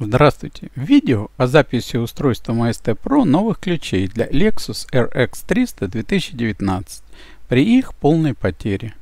Здравствуйте! Видео о записи устройства MST Pro новых ключей для Lexus RX 300 2019 при их полной потере.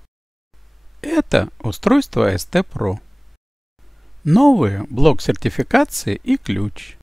Это устройство ST Pro. Новые блок сертификации и ключ.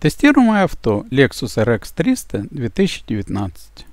Тестируемое авто Lexus RX 300 2019.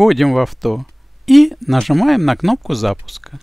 Входим в авто и нажимаем на кнопку запуска.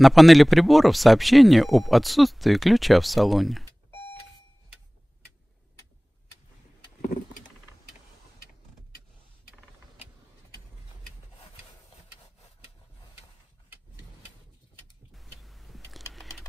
На панели приборов сообщение об отсутствии ключа в салоне.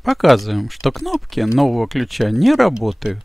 Показываем, что кнопки нового ключа не работают.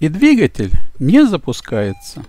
И двигатель не запускается.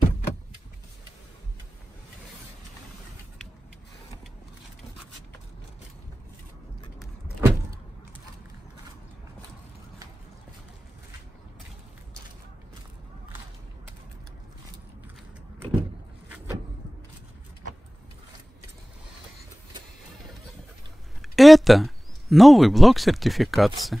Это новый блок сертификации.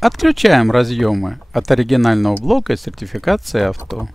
Отключаем разъемы от оригинального блока сертификации авто.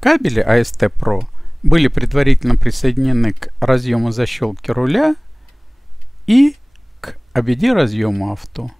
Кабели AST Pro были предварительно присоединены к разъему защелки руля и к ABD разъему авто.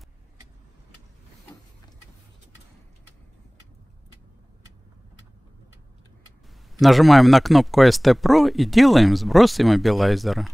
Нажимаем на кнопку ST Pro и делаем сброс иммобилайзера.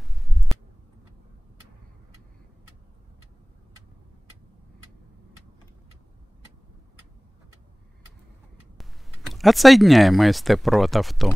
Отсоединяем ST Pro от авто.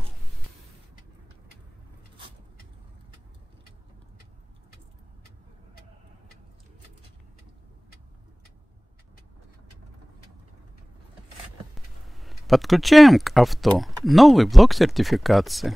Подключаем к авто новый блок сертификации.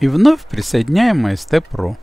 И вновь присоединяем ST Pro.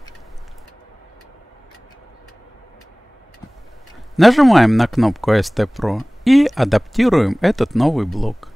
Нажимаем на кнопку ST Pro и адаптируем этот новый блок.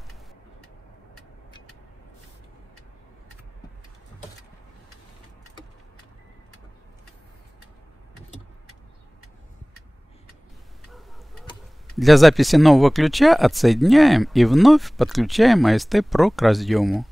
Для записи нового ключа отсоединяем и вновь подключаем AST Pro к разъему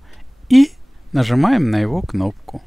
Нажимаем на его кнопку.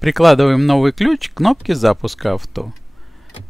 Прикладываем новый ключ к кнопке запуска авто.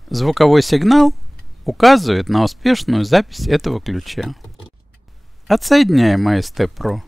Звуковой сигнал указывает на успешную запись этого ключа. Отсоединяем AST Pro.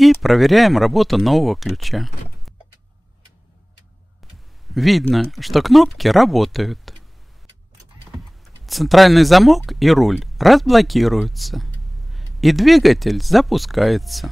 И проверяем работу нового ключа. Видно, что кнопки работают. Центральный замок и руль разблокируются. И двигатель запускается.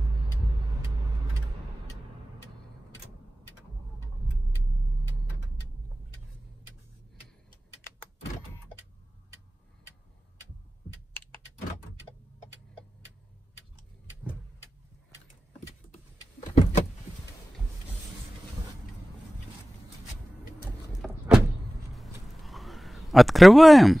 Открываем,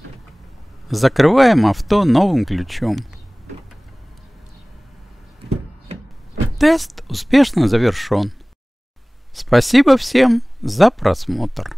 закрываем авто новым ключом. Тест успешно завершен. Спасибо всем за просмотр.